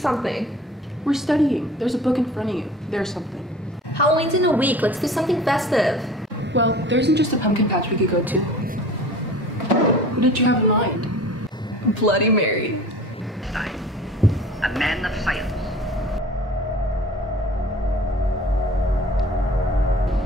something. We're studying. There's a book in front of you. There's something. Halloween's in a week. Let's do something festive. Well, there isn't just a pumpkin patch we could go to. What did you have in mind? Bloody Mary. Stein, a man of science.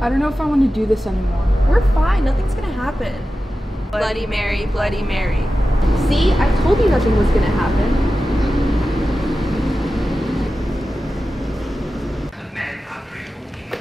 I don't know if I want to do this anymore. We're fine. Nothing's gonna happen. Bloody Mary, Bloody Mary. See, I told you nothing was gonna happen.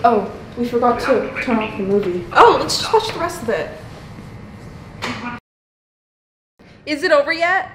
Oh, we forgot to turn off the movie. Oh, let's just watch the rest of it. Is it over yet?